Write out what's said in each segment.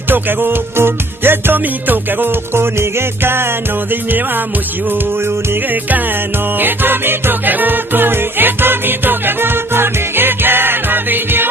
gĩtũmi tũke gũkũ gĩtũmi tũke gũkũ nĩ gĩkeno thĩinĩ wa mũciĩ ũyũ nĩ gĩkeno Gĩtũmi tũke gũkũ, gĩtũmi tũke gũkũ nĩ gĩkeno thĩinĩ wa mũciĩ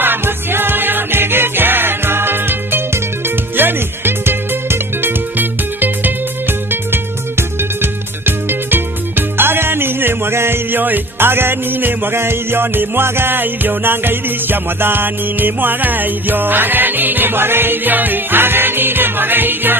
nä mwage ithio ä ageni nä mwage ithio nä mwage ithio na ngaithi cia mwathani nä mwage ithio ageni nä mwage ithio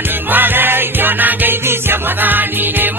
nä mwage ithio na ngairi cia mwathani nä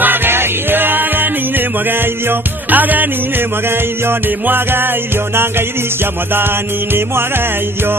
mwage ithio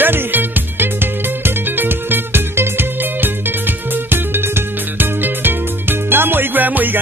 ageni?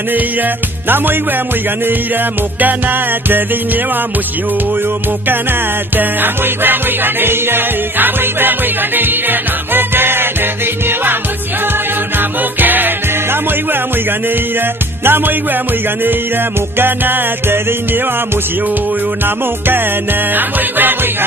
Mũiganĩire na mũigue mũiganĩire mũkenete thĩinĩ wa mũciĩ ũyũ mũkenete Na mũigue mũiganĩire, na mũigue mũiganĩire, na mũkene thĩinĩ wa mũciĩ ũyũ na mũkene. na mũigue mũiganĩire na mũigue mũiganĩire mũkenete thĩinĩ wa mũciĩ ũyũ na mũkene Na mũigue mũiganĩire,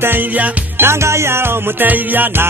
aromũteithia na ngai aromũteithia na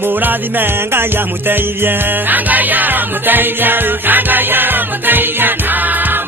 mũrathime ngai amũteithie. Na Ngai aromũteithia, na Ngai aromũteithia, na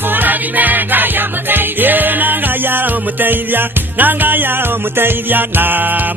mũrathime Ngai amũteithie. Ĩ, na ngai aromũteithia na ngai aromũteithia na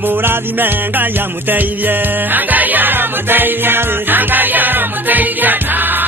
mũrathime ngai amũteithie. Na Ngai aromũteithia, na Ngai na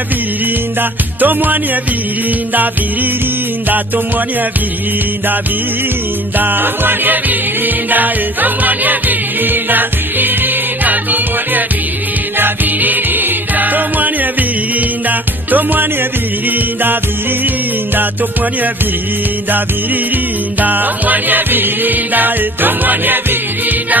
tũmuonie viririnda tũmuonie viririnda viririnda tũmuonie viririnda viririnda Tumuonie birinda, tumuonie birinda, birinda, tumuonie birinda, birinda. tũmuonie viririnda tũmuonie viririnda viririnda tũmuonie viririnda viririnda Tumuonie birinda, tumuonie birinda,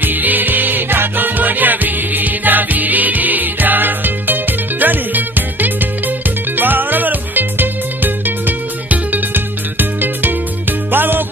birinda, tumuonie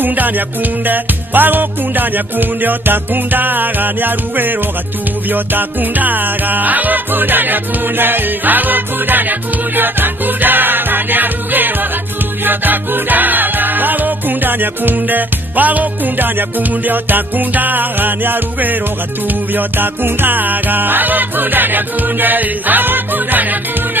kunda niakunde wagukunda niakunde otakundaga niarugirwo gatubi otakundaga agukunda niakunde agukunda niakunde otakundaga niarugirwo gatubi otakundaga wagukunda niakunde wagukunda niakunde otakundaga niarugirwo gatubi otakundaga agukunda niakunde agukunda niakunde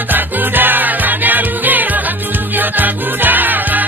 otakundaga niarugirwo gatubi otakundaga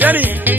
Jenny.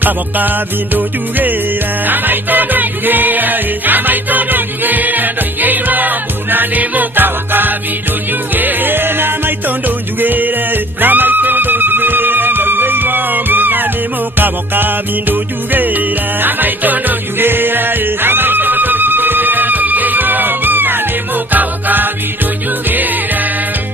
kamoka bindo jugera amaitono jugera amaitono jugera ndoyewa bunane mokawoka bindo jugera amaitono jugera amaitono jugera ndoyewa bunane mokawoka bindo jugera amaitono jugera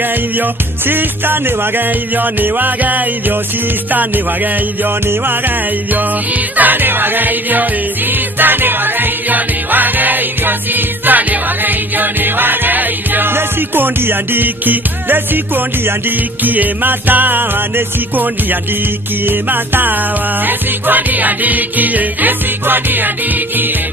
wageithio sista nä wageithio nä wageithio sista nä wageithio nä wageithio sista nä wageithio sista nä wageithio nä wageithio sista nä wageithio nä wageithio nesikundi andiki nesikundi andiki ä matawa nesikundi andiki ä matawa nesikundi andiki nesikundi andiki ä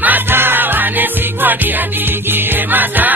matawa nesikundi andiki ä matawa